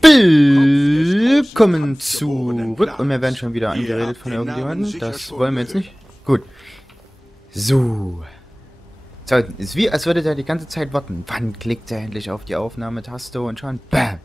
Willkommen zurück. Und wir werden schon wieder angeredet von irgendjemandem. Das wollen wir jetzt nicht. Gut. So. So, ist wie, als würde der die ganze Zeit warten. Wann klickt er endlich auf die Aufnahmetaste und schon BAM!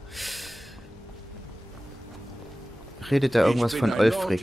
Redet er irgendwas von Olfric?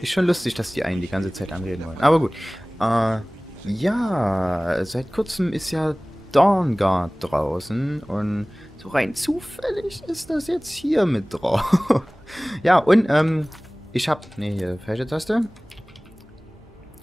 Ist schon lustig, dass die einen die ganze Zeit anreden wollen. Aber gut. Äh, ja, seit kurzem ist ja Dawnguard draußen und rein zufällig ist das jetzt hier mit drauf. ja, und ähm, ich hab, ne, hier, falsche Taste.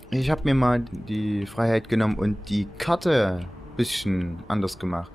Ich habe mir mal die Freiheit genommen und die Karte ein bisschen anders gemacht.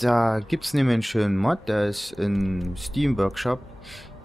Da gibt es nämlich einen schönen Mod, der ist in Steam Workshop.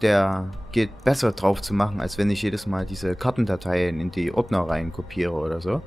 Der geht besser drauf zu machen, als wenn ich jedes Mal diese Kartendateien in die Ordner rein kopiere oder so.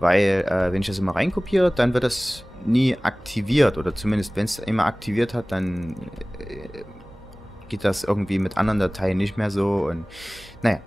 Weil, äh, wenn ich das immer reinkopiere, dann wird das nie aktiviert. Oder zumindest, wenn es immer aktiviert hat, dann äh, geht das irgendwie mit anderen Dateien nicht mehr so. Und naja,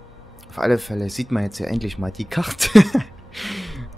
auf alle Fälle sieht man jetzt ja endlich mal die Karte.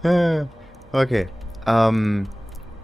okay. Ähm.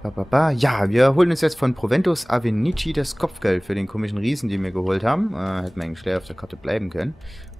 Ba, ba, ba. Ja, wir holen uns jetzt von Proventus Avenici das Kopfgeld für den komischen Riesen, den wir geholt haben. Äh, hätten wir eigentlich schwer auf der Karte bleiben können.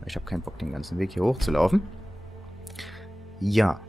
Ich habe keinen Bock, den ganzen Weg hier hochzulaufen. Ja.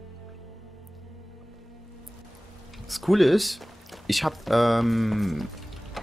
Das Coole ist, ich habe ähm,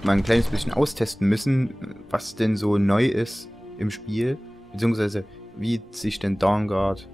mal ein kleines bisschen austesten müssen, was denn so neu ist im Spiel. Beziehungsweise, wie sich denn Dawnguard...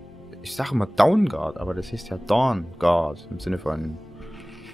Ich sage immer Downguard, aber das heißt ja Dawnguard im Sinne von...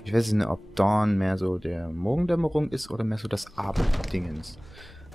Ich weiß nicht, ob Dawn mehr so der Morgendämmerung ist oder mehr so das Abenddingens.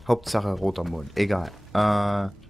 Hauptsache roter Mond. Egal. Äh...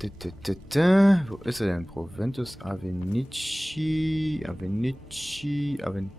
Wo ist er denn? Proventus Avenici. Avenici. Aven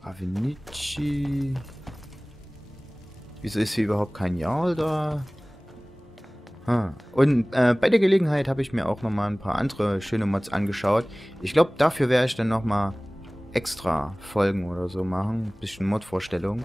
Avenici. Wieso ist hier überhaupt kein Jarl da? Und äh, bei der Gelegenheit habe ich mir auch nochmal ein paar andere schöne Mods angeschaut. Ich glaube, dafür werde ich dann nochmal extra Folgen oder so machen. Ein bisschen Mod-Vorstellung.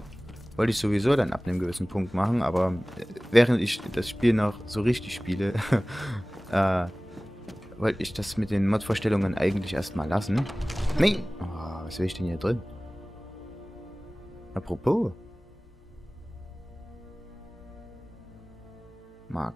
Wollte ich sowieso dann ab einem gewissen Punkt machen, aber äh, während ich das Spiel noch so richtig spiele, äh, wollte ich das mit den Mod-Vorstellungen eigentlich erstmal lassen. Nee! Oh, was will ich denn hier drin? Apropos. Mal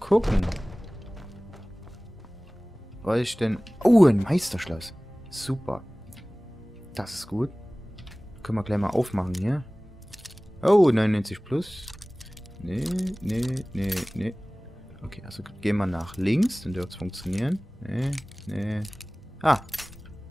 gucken. Was ich denn... Oh, ein Meisterschloss. Super. Das ist gut. Können wir gleich mal aufmachen hier. Oh, 99 plus. Nee, nee, nee, nee. Okay, also gehen wir nach links, dann dürfte es funktionieren. Nee, nee. Ah,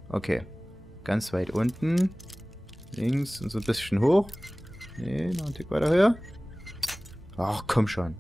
okay. Ganz weit unten. Links und so ein bisschen hoch. Nee, noch ein Tick weiter höher. Ach, komm schon.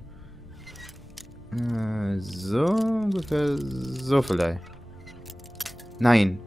Äh, so, ungefähr so vielleicht. Nein.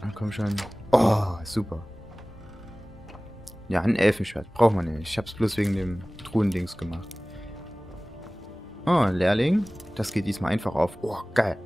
Ach, komm schon. Oh, super. Ja, ein Elfenschwert. Braucht man nicht. Ich hab's bloß wegen dem Truhendings gemacht. Oh, Lehrling. Das geht diesmal einfach auf. Oh, geil.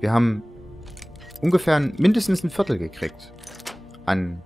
Wir haben ungefähr mindestens ein Viertel gekriegt. An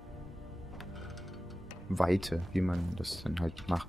Weite, wie man das dann halt macht.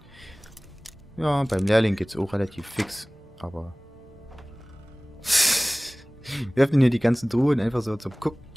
Ja, beim Lehrling geht's auch relativ fix. Aber... Wir öffnen hier die ganzen Truhen einfach so zum Gucken.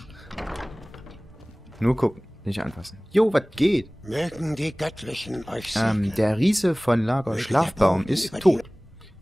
Nur gucken, nicht anfassen. Jo, was geht? Mögen die Göttlichen euch ähm, der Riese von Lager Möge Schlafbaum ist tot.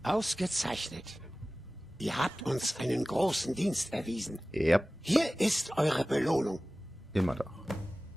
Ausgezeichnet. Ihr habt uns einen großen Dienst erwiesen. Yep. Hier ist eure Belohnung. Immer doch.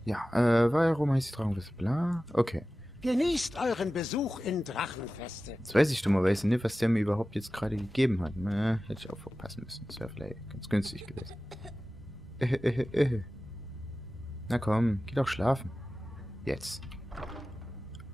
Ja, äh, warum heißt die Trauungfeste? Bla. Okay. Genießt euren Besuch in Drachenfeste. Jetzt weiß ich dummerweise nicht, was der mir überhaupt jetzt gerade gegeben hat. Äh, hätte ich auch verpassen müssen. Das wäre vielleicht ganz günstig gewesen. Äh, äh, äh. Na komm, geh doch schlafen. Jetzt.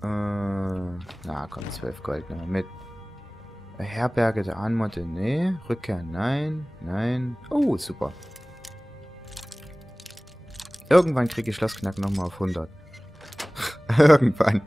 Äh, na komm, 12 Gold nehmen mit. Herberge der Anmotte, nee. Rückkehr, nein, nein. Oh, super. Irgendwann kriege ich Schlossknack nochmal auf 100. Irgendwann.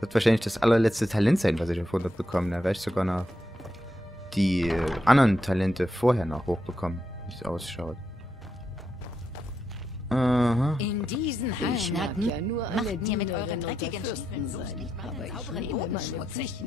Wird wahrscheinlich das allerletzte Talent sein, was ich auf 100 bekomme. Da werde ich sogar noch die anderen Talente vorher noch hochbekommen, wie es ausschaut. Aha. In diesen Hallen ja nur macht ihr mit euren dreckigen Stiefeln so nicht mal einen sauberen Boden schmutzig.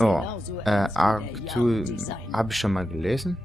Oh, äh, Arctu habe ich schon mal gelesen.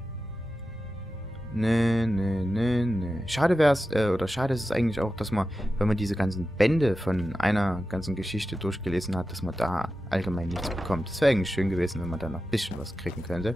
Nee, nee, nee, nee. Schade wäre es, äh, oder schade ist es eigentlich auch, dass man, wenn man diese ganzen Bände von einer ganzen Geschichte durchgelesen hat, dass man da allgemein nichts bekommt. Das wäre eigentlich schön gewesen, wenn man da noch ein bisschen was kriegen könnte.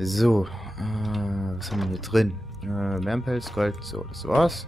So, äh, was haben wir hier drin? Äh, Mernpelz, Gold, so, das war's.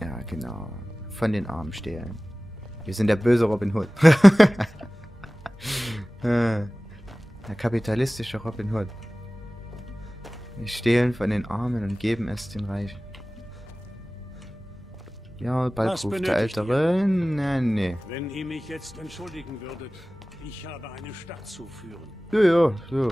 Ja, genau. Von den Armen stehlen. Wir sind der böse Robin Hood. äh. Der kapitalistische Robin Hood. Wir stehlen von den Armen und geben es den Reichen. Ja, bald Was ruft der Ältere. Nee, nee. Wenn ihr mich jetzt entschuldigen würdet, ich habe eine Stadt zu führen. Ja, ja, so.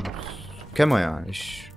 Kennen wir ja. Ich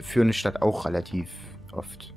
führe eine Stadt auch relativ oft.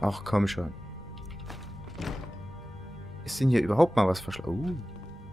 Ach, komm schon. Ist denn hier überhaupt mal was verschlagen? Uh.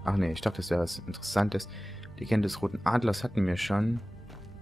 Ach nee, ich dachte, das wäre was Interessantes. Die Legende des Roten Adlers hatten wir schon.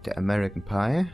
Der American Pie.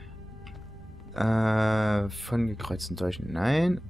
Äh, von gekreuzten Deutschen. Nein.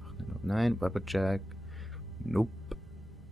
Nein. Rubberjack. Nope.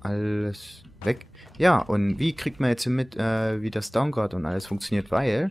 Alles weg. Ja, und wie kriegt man jetzt mit, äh, wie das Downguard und alles funktioniert? Weil,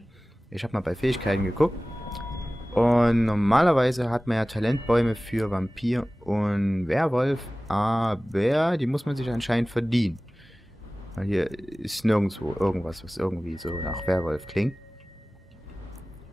ich habe mal bei Fähigkeiten geguckt. Und normalerweise hat man ja Talentbäume für Vampir und Werwolf, aber die muss man sich anscheinend verdienen. Weil hier ist nirgendwo irgendwas, was irgendwie so nach Werwolf klingt.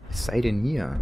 Es sei denn hier.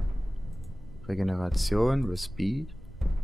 Regeneration, Speed.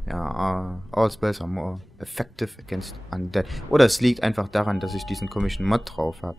Ja, uh, all spells are more effective against undead. Oder es liegt einfach daran, dass ich diesen komischen Mod drauf habe.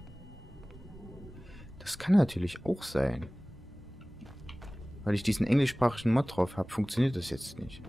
Das kann natürlich auch sein. Weil ich diesen englischsprachigen Mod drauf habe, funktioniert das jetzt nicht.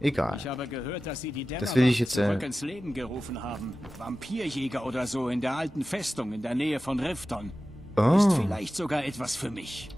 Egal. Gehört, Das will ich jetzt, äh, ins Leben gerufen haben. Vampirjäger oder so in der alten Festung in der Nähe von Rifton. Oh. Ist vielleicht sogar etwas für mich.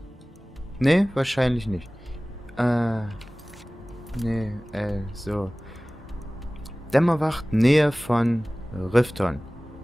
Nee, wahrscheinlich nicht. Äh. Nee, äh, so. Dämmerwacht, Nähe von Rifton.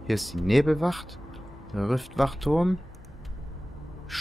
Hier ist die Nebelwacht. Riftwachturm.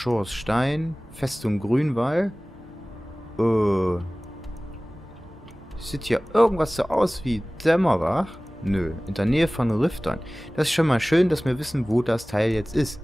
Schors Stein. Festung Grünwall. Äh. Sieht hier irgendwas so aus wie Dämmerwach? Nö, in der Nähe von Rifton. Das ist schon mal schön, dass wir wissen, wo das Teil jetzt ist.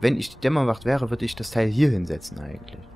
Wenn ich die Dämmerwacht wäre, würde ich das Teil hier hinsetzen eigentlich.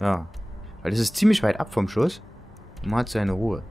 Ja. Weil das ist ziemlich weit ab vom Schuss. Und man hat seine Ruhe.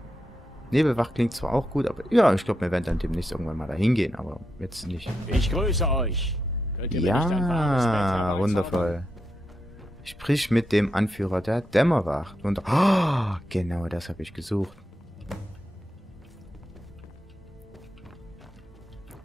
Nebelwacht klingt zwar auch gut, aber ja, ich glaube, wir werden dann demnächst irgendwann mal dahin gehen, aber jetzt nicht. Ich grüße euch. Ja, wundervoll. Sprich mit dem Anführer der Dämmerwacht. Und, oh, genau das habe ich gesucht.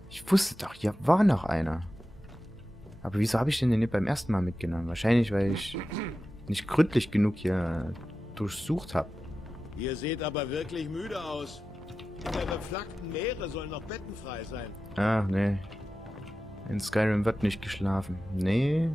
Ich wusste doch, hier war noch einer. Aber wieso habe ich den denn nicht beim ersten Mal mitgenommen? Wahrscheinlich, weil ich nicht gründlich genug hier durchsucht habe. Ihr seht aber wirklich müde aus. In der beflaggten Meere sollen noch Betten frei sein. Ach, nee. In Skyrim wird nicht geschlafen. Nee.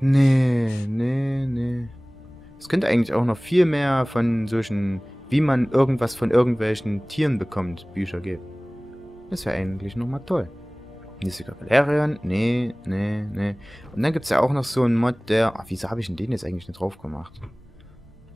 Nee, nee, nee. Es könnte eigentlich auch noch viel mehr von solchen, wie man irgendwas von irgendwelchen Tieren bekommt, Bücher geben. Das wäre eigentlich nochmal toll. Niesiger Valerian, nee, nee, nee. Und dann gibt es ja auch noch so einen Mod, der... Ach, wieso habe ich denn den jetzt eigentlich nicht drauf gemacht?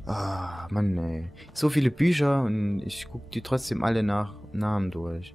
Ah, Mann, ey. So viele Bücher und ich gucke die trotzdem alle nach Namen durch.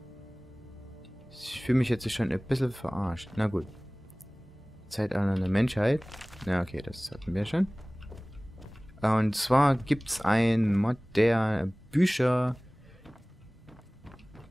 Ich fühle mich jetzt schon ein bisschen verarscht. Na gut. Zeitalter der Menschheit. Ja, okay, das hatten wir schon. Und zwar gibt es einen Mod, der Bücher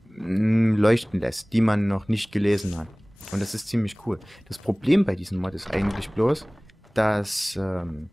mm, leuchten lässt, die man noch nicht gelesen hat. Und das ist ziemlich cool. Das Problem bei diesem Mod ist eigentlich bloß, dass ähm,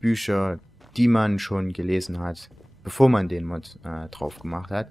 Bücher, die man schon gelesen hat, bevor man den Mod äh, drauf gemacht hat,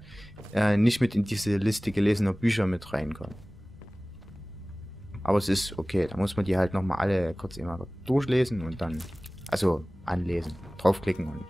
äh, nicht mit in diese Liste gelesener Bücher mit reinkommen. Aber es ist okay, da muss man die halt nochmal alle kurz immer durchlesen und dann, also anlesen, draufklicken und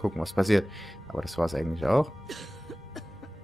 gucken, was passiert. Aber das war es eigentlich auch.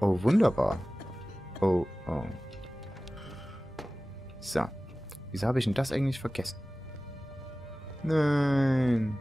Oh, wunderbar. Oh, oh. So. Wieso habe ich denn das eigentlich vergessen? Nein.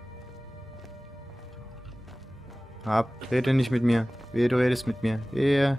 Hab, rede nicht mit mir. Wehe, du redest mit mir. Wehe.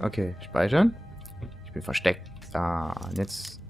Okay, speichern. Ich bin versteckt. Da, und jetzt...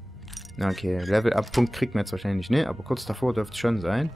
Okay, Level-Up-Punkt kriegt man jetzt wahrscheinlich nicht, aber kurz davor dürfte es schon sein.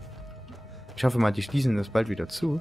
Ich hoffe mal, die schließen das bald wieder zu.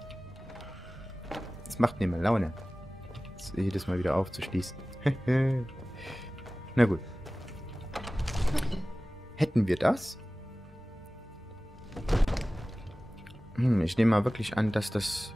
Das macht nämlich Laune. Das jedes Mal wieder aufzuschließen. Na gut. Hätten wir das? Hm, ich nehme mal wirklich an, dass das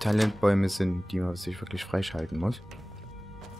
Talentbäume sind, die man sich wirklich freischalten muss.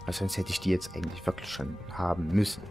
Also sonst hätte ich die jetzt eigentlich wirklich schon haben müssen.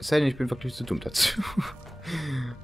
Es sei denn, ich bin wirklich zu dumm dazu.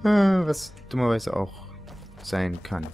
Ah, was dummerweise auch sein kann.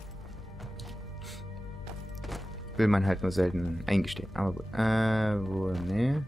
Will man halt nur selten eingestehen. Aber gut. Äh, wo, ne?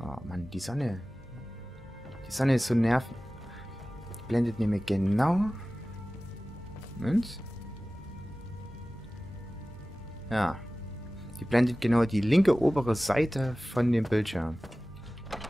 Oh Mann, die Sonne. Die Sonne ist so nervig. Blendet mir genau. Moment. Ja. Die blendet genau die linke obere Seite von dem Bildschirm.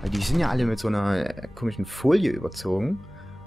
Weil die sind ja alle mit so einer äh, komischen Folie überzogen.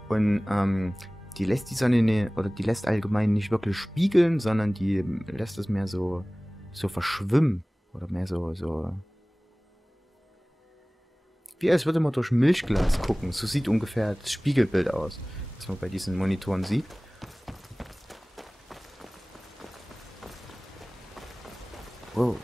Und ähm, die lässt die Sonne, ne, oder die lässt allgemein nicht wirklich spiegeln, sondern die lässt es mehr so, so verschwimmen. Oder mehr so, so... Wie als würde man durch Milchglas gucken. So sieht ungefähr das Spiegelbild aus, was man bei diesen Monitoren sieht. Wow.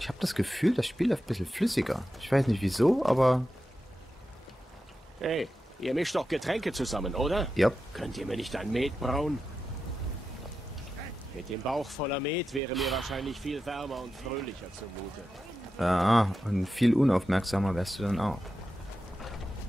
Ich habe das Gefühl, das Spiel läuft ein bisschen flüssiger. Ich weiß nicht wieso, aber... Hey, ihr mischt doch Getränke zusammen, oder? Ja. Könnt ihr mir nicht ein Met brauen? Mit dem Bauch voller Met wäre mir wahrscheinlich viel wärmer und fröhlicher zumute. Ah, und viel unaufmerksamer wärst du dann auch.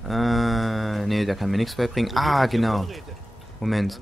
Äh, nee, der kann mir nichts beibringen. Ah, genau. Moment.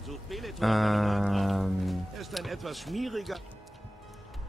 Ähm, Er ist ein etwas schmieriger.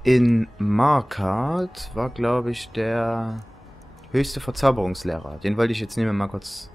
in Markart war, glaube ich, der höchste Verzauberungslehrer. Den wollte ich jetzt nehmen mal kurz...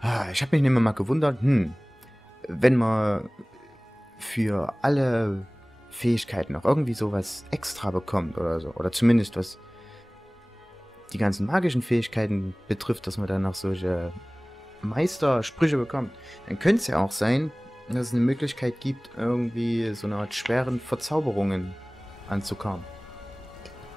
Ah, ich habe mich nämlich mal gewundert, hm, wenn man für alle Fähigkeiten noch irgendwie sowas extra bekommt oder so, oder zumindest was die ganzen magischen Fähigkeiten betrifft, dass man dann noch solche Meistersprüche bekommt, dann könnte es ja auch sein, dass es eine Möglichkeit gibt, irgendwie so eine Art schweren Verzauberungen anzukommen.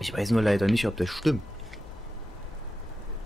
Ich weiß nur leider nicht, ob das stimmt.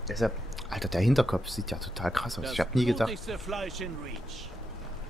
Deshalb, Alter, der Hinterkopf sieht ja total krass aus. Ich habe nie gedacht.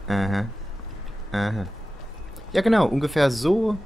Aha. Aha. Ja, genau, ungefähr so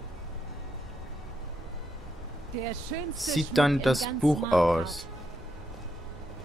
sieht dann das Buch aus.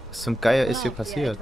Was zum Geier ist hier passiert?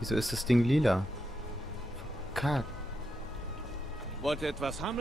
Wieso ist das Ding lila? Kack.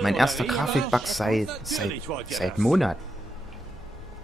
Mein erster? Grafikbug seit, seit, seit. Monaten.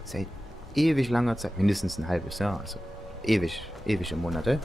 Seit ewig langer Zeit. Mindestens ein halbes Jahr. Also ewig, ewige Monate.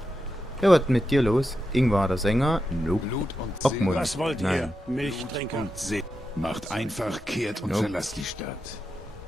Ja, was mit dir los? Ingvar, der Sänger? Nope. Blut und Ockmund. Was wollt Nein. ihr? Milchtrinker? und See. Macht einfach, kehrt und Nope. verlasst die Stadt.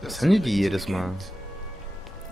Was haben die die jedes Mal?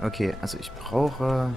Okay, also ich brauche...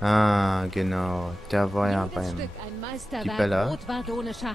Ah, genau. Der war ja beim... Meisterwerk Bella.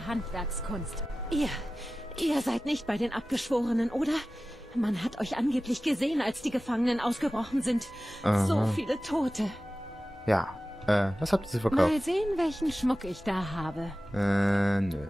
Handwerkskunst. Ihr, ihr seid nicht bei den Abgeschworenen, oder? Man hat euch angeblich gesehen, als die Gefangenen ausgebrochen sind. So Aha. viele Tote. Ja. Äh, was habt ihr zu verkaufen? Mal sehen, welchen Schmuck ich da habe. Äh, nö.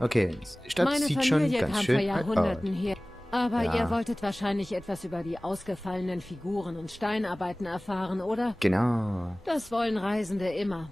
Okay, die Stadt Meine sieht Familie schon ganz schön vor. Jahrhunderten her. Aber Ja. ihr wolltet wahrscheinlich etwas über die ausgefallenen Figuren und Steinarbeiten erfahren, oder? Genau. Das wollen Reisende immer.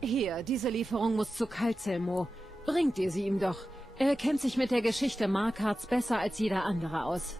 Hier, diese Lieferung muss zu Kalzelmo. Bringt ihr sie ihm doch. Er kennt sich mit der Geschichte Markarts besser als jeder andere aus.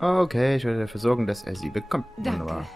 Okay, ich werde dafür sorgen, dass er sie bekommt. Danke. Wunderbar.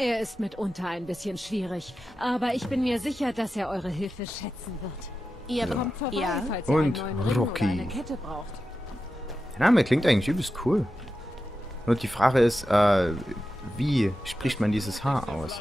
Er ist mitunter ein bisschen schwierig, aber ich bin mir sicher, dass er eure Hilfe schätzen wird. Ihr kommt vorbei, Ja. falls ihr Und einen neuen Ring Rocky. oder eine Kette braucht. Der Name klingt eigentlich übelst cool. Nur die Frage ist, äh, wie spricht man dieses Haar aus?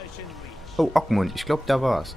Oh, Ockmund. Ich glaube, da war's.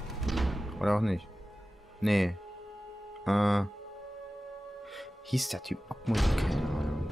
Oder auch nicht. Nee. Äh. Hieß der Typ Ockmund? Keine Ahnung.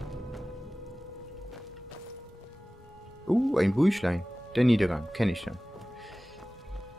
Uh, ein Büchlein. Der Niedergang. Kenne ich schon.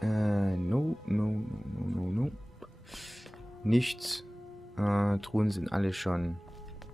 Äh, no, no, no, no, no, no. Nichts. Äh, Truhen sind alle schon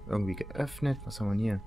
irgendwie geöffnet. Was haben wir hier?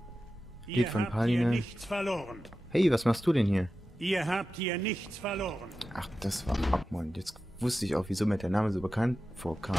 Lied von Paline. hier nichts verloren. Hey, was machst du denn hier? Ihr habt hier nichts verloren. Ach, das war Ockmund. Jetzt wusste ich auch, wieso mir der Name so bekannt vorkam.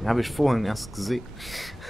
Den habe ich vorhin erst gesehen.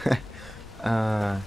äh, aber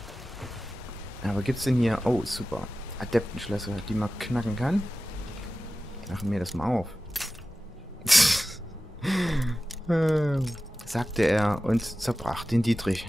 gibt's denn hier... Oh, super. Adeptenschlösser, die man knacken kann? Machen wir das mal auf. Sagte er und zerbrach den Dietrich.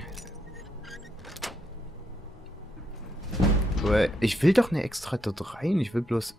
Ich will doch nicht extra dort rein. Ich will bloß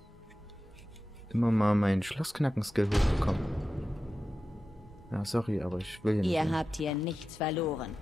immer mal meinen Schlossknacken-Skill hochbekommen. Ja, sorry, aber ich will hier nicht. Ihr hin. habt hier nichts verloren.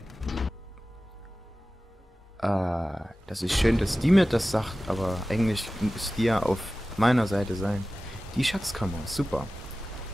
Ah, das ist schön, dass die mir das sagt, aber eigentlich muss die ja auf meiner Seite sein. Die Schatzkammer, super.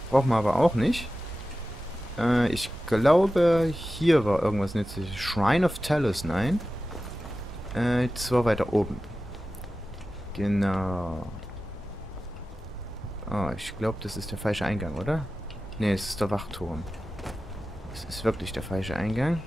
Brauchen wir aber auch nicht. Äh, ich glaube, hier war irgendwas nützliches. Shrine of Talus, nein. Äh, zwar weiter oben. Genau. Ah, ich glaube, das ist der falsche Eingang, oder? Ne, es ist der Wachturm. Es ist wirklich der falsche Eingang.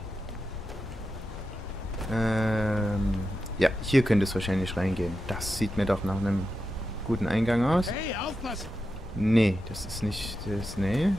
Ähm, ja, hier könnte es wahrscheinlich reingehen. Das sieht mir doch nach einem guten Eingang aus. Hey, aufpassen! Nee, das ist nicht das. Nee.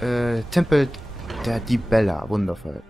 Äh, Tempel der Dibella. Wundervoll.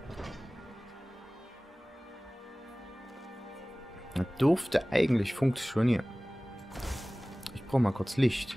Das durfte eigentlich funktionieren. Ich brauche mal kurz Licht.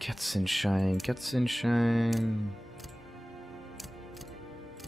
Kerzenschein, Kerzenschein.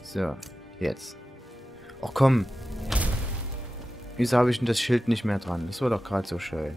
So, jetzt. Ach komm. Wieso habe ich denn das Schild nicht mehr dran? Das war doch gerade so schön.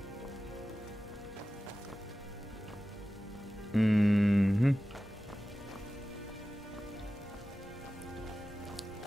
Mhm.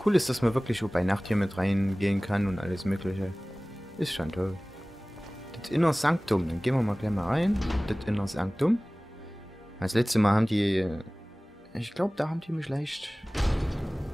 Cool ist, dass man wirklich bei Nacht hier mit reingehen kann und alles mögliche. Ist schon toll. Das Inner Sanctum. Dann gehen wir mal gleich mal rein. Das Inner Sanctum. Das letzte Mal haben die... Ich glaube, da haben die mich leicht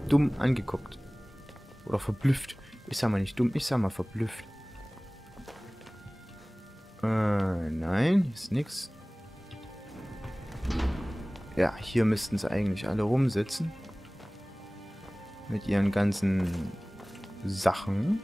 dumm angeguckt. Oder verblüfft. Ich sag mal nicht dumm, ich sag mal verblüfft. Äh, nein, ist nix. Ja, hier müssten sie eigentlich alle rumsitzen. Mit ihren ganzen Sachen.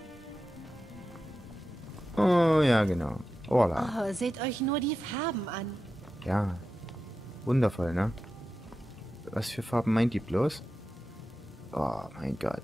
Oh, ja, genau. Orla. Oh, seht euch nur die Farben an. Ja. Wundervoll, ne? Was für Farben meint die bloß? Oh, mein Gott.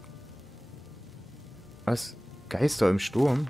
Was? Geister im Sturm?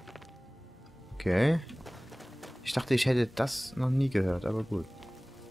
Okay. Ich dachte, ich hätte das noch nie gehört, aber gut.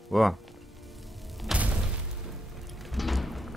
Wow.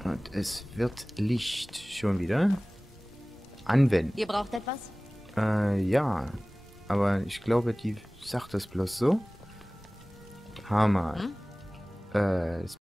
Und es wird Licht. Schon wieder. Anwenden. Ihr braucht etwas? Äh, ja. Aber ich glaube, die sagt das bloß so. Hammer. Äh, es